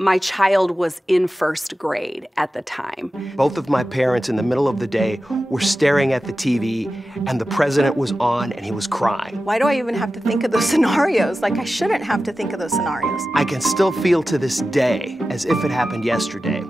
My child was in first grade at the time. Both of my parents in the middle of the day were staring at the TV and the president was on and he was crying. Why do I even have to think of those scenarios? Like I shouldn't have to think of those scenarios. I can still feel to this day, as if it happened yesterday,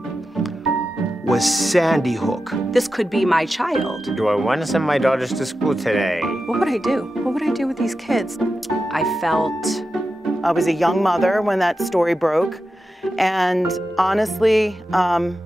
was Sandy Hook. This could be my child. Do I want to send my daughters to school today? What would I do? What would I do with these kids? I felt I was a young mother when that story broke, and honestly, um,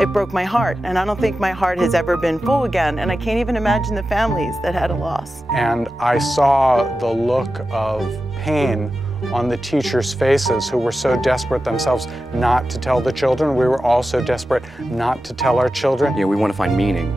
it broke my heart. And I don't think my heart has ever been full again. And I can't even imagine the families that had a loss. And I saw the look of pain on the teachers' faces who were so desperate themselves not to tell the children. We were all so desperate not to tell our children. You know, we want to find meaning.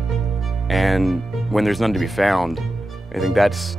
And when there's none to be found, I think that's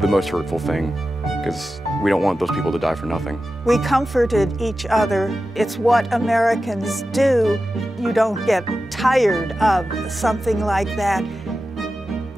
the most hurtful thing because we don't want those people to die for nothing. We comforted each other. It's what Americans do. You don't get tired of something like that.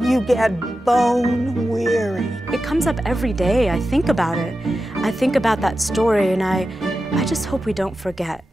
You get bone weary. It comes up every day. I think about it. I think about that story and I, I just hope we don't forget.